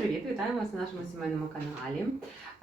Привіт, вітаю вас на нашому сімейному каналі.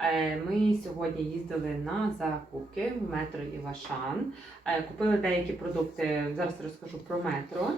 Е, Ми сьогодні їздили на закупки в метро Івашан. Е, Купили деякі продукти. Зараз розкажу про метро.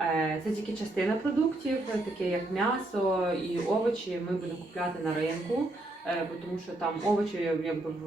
Е, Це тільки частина продуктів, таке як м'ясо і овочі. Ми будемо купляти на ринку, тому що там овочі якби в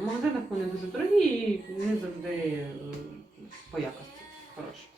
магазинах вони дуже дорогі і не завжди по якості хороші.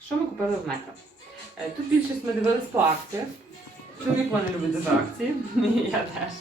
Що ми купили в метро? Тут більшість ми дивились по акціях. Чоловік мене любить дуже акції, я теж.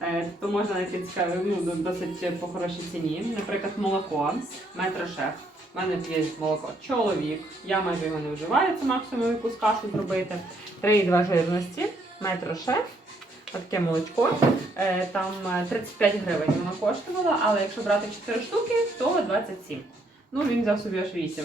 Е, То можна знайти цікаві, ну, досить по хорошій ціні. Наприклад, молоко, метро шеф. У мене є молоко чоловік. Я майже його не вживаю, це максимум якусь кашу зробити. 3,2 жирності, метро шеф. Таке молочко. Е, Там е, 35 гривень воно коштувало, але якщо брати 4 штуки, то 27. Ну, він взяв собі аж 8.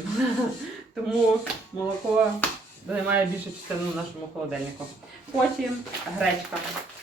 Тому молоко займає більше частину в нашому холодильнику. Потім гречка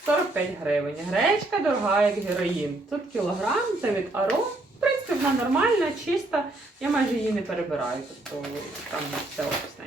45 гривень. Гречка дорога, як героїн. Тут кілограм, це від Аро. В принципі, вона нормальна, чиста. Я майже її не перебираю, тобто там все описне.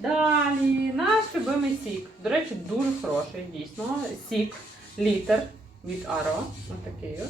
Далі наш любимий сік. До речі, дуже хороший, дійсно. Сік, літр від Аро. Ось такий от.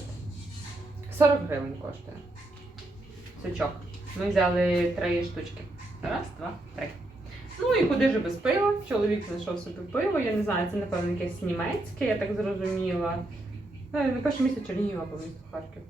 40 гривень коштує. Сучок. Ми взяли три штучки. Раз, два, три. Ну і куди ж без пива? Чоловік знайшов собі пиво. Я не знаю, це напевно якесь німецьке, я так зрозуміла. Е, На перше місце Чернігів або місто Харків.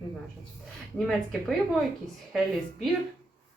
Не знаю, що це. Німецьке пиво, якийсь Хеліс бір.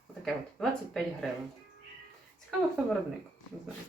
Отаке от 25 гривень. Цікаво, хто виробник. Не знаю.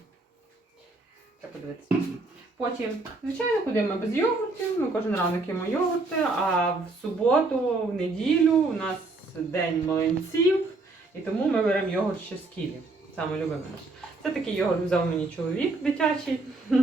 Треба подивитися. Потім, звичайно, куди ми без йогуртів. Ми кожен ранок їмо йогурти, а в суботу, в неділю у нас день млинців, і тому ми беремо йогурт ще з ківі. Саме любимий наш. Це такий йогурт взяв мені чоловік дитячий.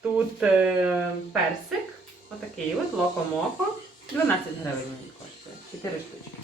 Тут е, персик, отакий от, локо-моко. 12 гривень мені коштує. 4 штучки.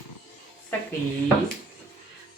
Такий.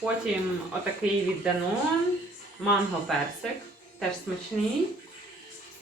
Потім отакий від Danone, манго персик. Теж смачний.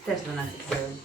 Теж 12 гривень.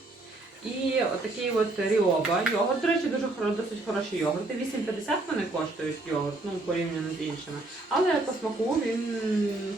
І отакий от Ріоба йогурт. До речі, дуже досить хороші йогурти. 8,50 вони коштують йогурт, ну порівняно з іншими. Але по смаку він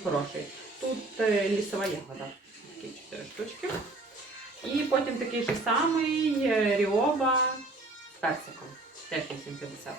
хороший. Тут е, лісова ягода. Такі 4 штучки. І потім такий же самий е, Ріоба з персиком. Теж 8,50.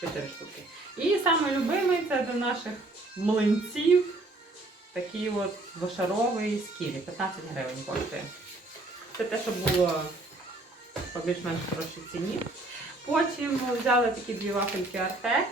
4 штуки. І саме любимий це до наших млинців. Такий от двошаровий з ківі. 15 гривень коштує. Це те, що було по більш-менш хорошій ціні. Потім взяли такі дві вафельки Артек.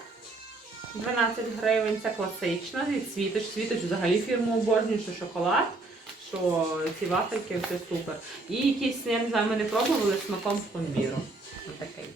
12 гривень, це класична. Від Світоч. Світоч взагалі фірму обожнює, що шоколад, що ці вафельки все супер. І якісь, я не знаю, ми не пробували з смаком пломбіру. Ось такий.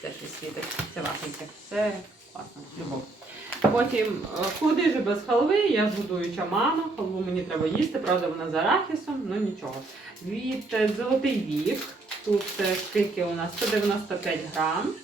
Теж від Світоч. Це вафельки. Це класно, любов. Потім, е, куди ж без халви, я ж будуюча мама, халву мені треба їсти, правда, вона з арахісом, ну нічого. Від е, золотий вік, тут скільки у нас 195 грам,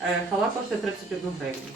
Е, халва коштує 31 гривню.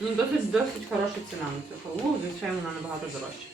Ну, досить, досить хороша ціна на цю халву, звичайно, вона набагато дорожча.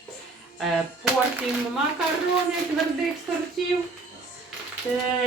Потім макарони твердих сортів.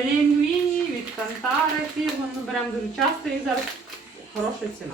Лінгвіні від Кантари фірма. Ми беремо дуже часто і зараз хороша ціна.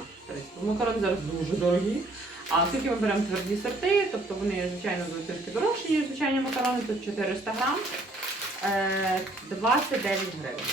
Макарони зараз дуже дорогі. А оскільки ми беремо тверді сорти, тобто вони, звичайно, будуть трішки дорожчі, ніж звичайні макарони, тут 400 грам, е, 29 гривень.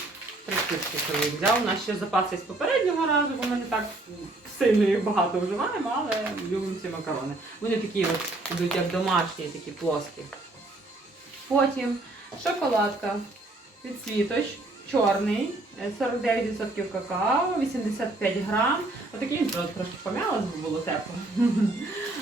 Три штучки чоловік взяв. У нас ще запаси з попереднього разу, бо ми не так сильно їх багато вживаємо, але любимо ці макарони. Вони такі от йдуть як домашні, такі плоскі. Потім шоколадка від Світоч, чорний, е, 49% какао, 85 грам. Отакий він трошки пом'ялось, бо було тепло.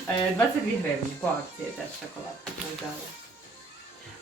Е, 22 гривні по акції теж шоколад взяли.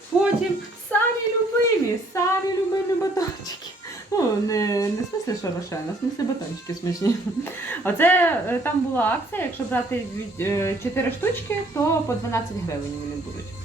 Потім самі любимі, самі любимі батончики. Ну, не, не в смислі, що рошена, в смислі батончики смачні. Оце е, там була акція, якщо брати е, 4 штучки, то по 12 гривень вони будуть.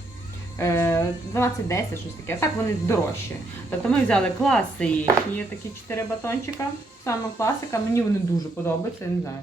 Е, 12-10, щось таке. Так вони дорожчі. Тобто ми взяли класичні такі 4 батончика. Саме класика. Мені вони дуже подобаються, я не знаю.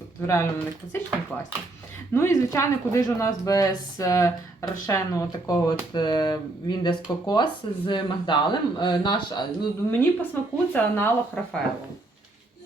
от Реально вони класичні класні. Ну і звичайно, куди ж у нас без е, рошену такого от е, він кокос з мигдалем. Е, наш, е, ну, мені по смаку це аналог Рафаелу.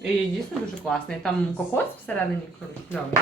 І дійсно дуже класний. Там кокос всередині кльовий.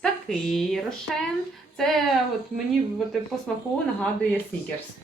Такий рошен. Це от мені от, по смаку нагадує снікерс.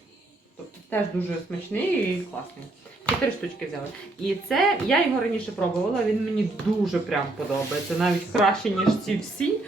Тобто теж дуже смачний і класний. Чотири штучки взяли. І це я його раніше пробувала, він мені дуже прям подобається. Навіть краще, ніж ці всі.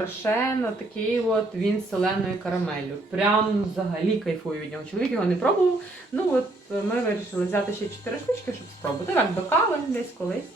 Рошен такий от він з соленою карамеллю. Прям взагалі кайфую від нього. Чоловік його не пробував. Ну от ми вирішили взяти ще 4 штучки, щоб спробувати. Так, до кави десь колись.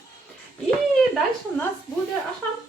І далі у нас буде ашан.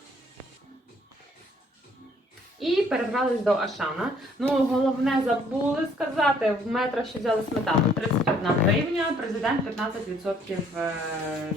І перебрались до Ашана. Ну, головне забули сказати, в метро ще взяли сметану 31 гривня, президент 15% е,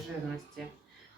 жирності.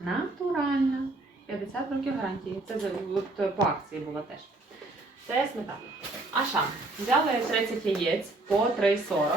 Натуральна. 50 років гарантії. Це от, е, по акції було теж. Це сметана. Ашан. Взяли 30 яєць по 3,40.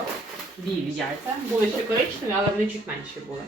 Білі яйця. Були ще коричневі, але вони чуть менші були.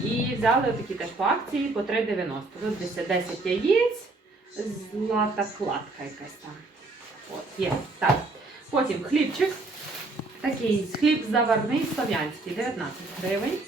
І взяли такі теж по акції по 3,90. Тут десь 10 яєць. Злата кладка якась там. От, є. Так. Потім хлібчик. Такий хліб заварний слов'янський, 19 гривень.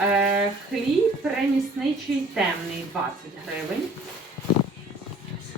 Е, хліб перемісничий темний 20 гривень.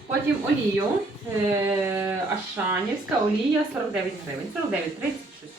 Потім олію. Е, Ашанівська олія 49 гривень. 49, 30, щось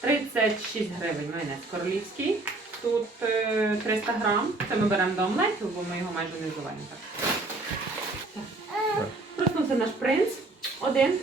36 гривень майонез королівський. Тут е, 300 грам. Це ми беремо до омлетів, бо ми його майже не вживаємо. Проснувся наш принц. Один.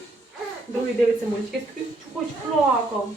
Другий дивиться мультики. Такий чогось плакав.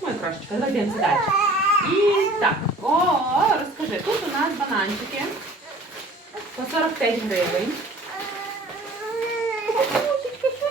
Моя крошечка, зайдемо далі. І так, о, розкажи, тут у нас бананчики по 45 гривень.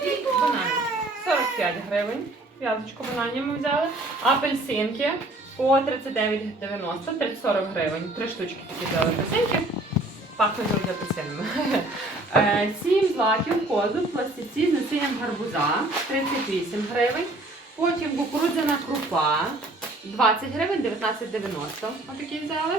І банани 45 гривень. В'язочку бананів ми взяли. Апельсинки по 39,90, 30-40 гривень. Три штучки такі взяли апельсинки. Пахнуть дуже апельсинами. Е, Сім злаків козу, пластиці з насінням гарбуза 38 гривень. Потім кукурудзяна крупа 20 гривень, 19,90. Отакі взяли.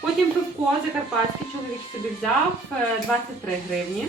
Потім пивко закарпатське чоловік собі взяв е, 23 гривні.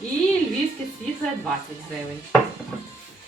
І львівське світле 20 гривень.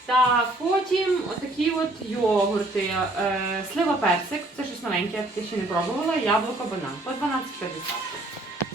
Так, потім отакі от йогурти. Е, слива персик, це щось новеньке, я ще не пробувала. Яблуко банан по 12,50.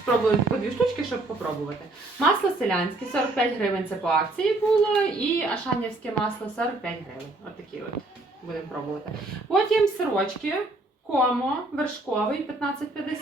Спробую по дві штучки, щоб попробувати. Масло селянське 45 гривень це по акції було. І ашанівське масло 45 гривень. Отакі от будемо пробувати. Потім сирочки. Комо вершковий 15,50.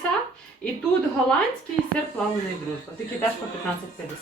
І тут голландський сир плавлений дружба. Такі теж по 15,50.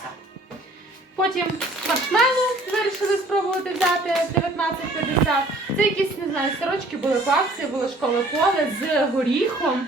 Потім маршмеллоу вирішили спробувати взяти 19,50. Це якісь, не знаю, сирочки були по акції, були школи поле з горіхом.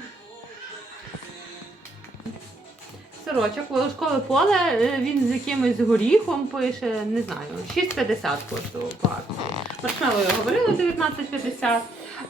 Сирочок, було школи поле, е, він з якимось горіхом пише, не знаю, 6,50 коштував по акції. Маршмеллоу я говорила 19,50.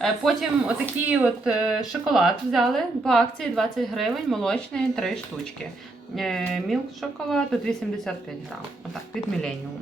Е, Потім отакий от е, шоколад взяли по акції 20 гривень, молочний, 3 штучки. Е, Мілк шоколад тут 85 грам. Отак, від.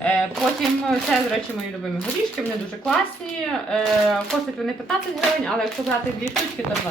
Е, Потім це, до речі, мої любимі горішки, вони дуже класні. Коштують вони 15 гривень, але якщо брати дві штучки, то 12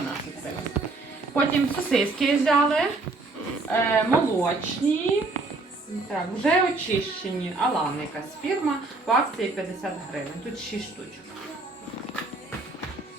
гривень. Потім сосиски взяли, е, молочні. Так, вже очищені. Алан якась фірма по акції 50 гривень. Тут 6 штучок.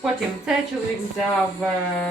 Потім цей чоловік взяв е,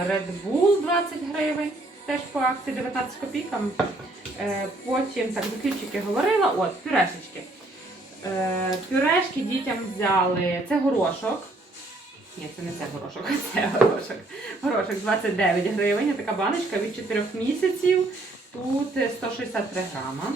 Red Bull 20 гривень, теж по акції 19 копійкам. Е, Потім, так, за хлібчики говорила, от, пюрешечки. Е, Пюрешки дітям взяли. Це горошок. Ні, це не це горошок, це горошок. Горошок 29 гривень. Така баночка від 4 місяців. Тут е, 163 грама.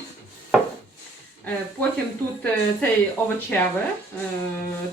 Е, Потім тут е, цей овочеве, е,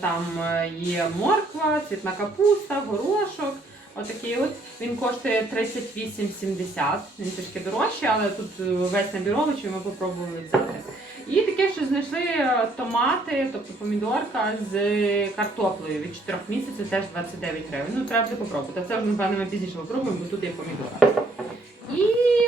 там е, є морква, цвітна капуста, горошок. Отакий от. Він коштує 38,70. Він трішки дорожчий, але тут е, весь набір овочів ми попробували взяти. І таке, що знайшли е, томати, тобто помідорка з картоплею від 4 місяців, теж 29 гривень. Ну, треба буде попробувати. Це вже, напевно, ми пізніше попробуємо, бо тут є помідора. І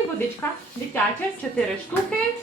водичка дитяча, 4 штуки.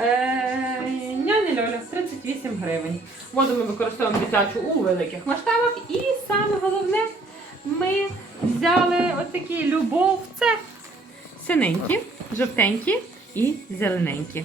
Е, Няня Льоля 38 гривень. Воду ми використовуємо дитячу у великих масштабах. І саме головне, ми взяли отакі любов. Це синенькі, жовтенькі і зелененькі.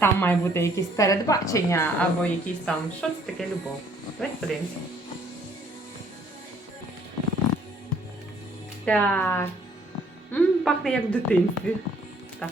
Там має бути якісь передбачення або якісь там. Що це таке любов? Давайте подивимося. Так. М, пахне як в дитинстві. Так.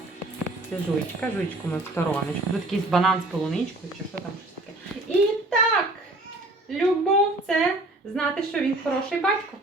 Це жуйчка, жуйчку ми в стороночку. Тут якийсь банан з полуничкою чи що там щось таке. І так, любов це знати, що він хороший батько.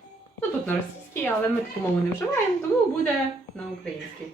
Ну тут на російській, але ми таку мову не вживаємо, тому буде на українській.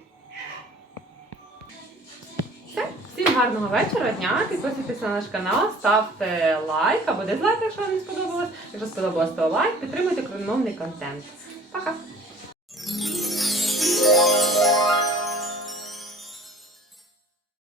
Все, всім гарного вечора, дня. Підписуйтесь на наш канал, ставте лайк або дизлайк, якщо вам не сподобалось. Якщо сподобалось, то лайк, підтримуйте україномовний контент. Пока!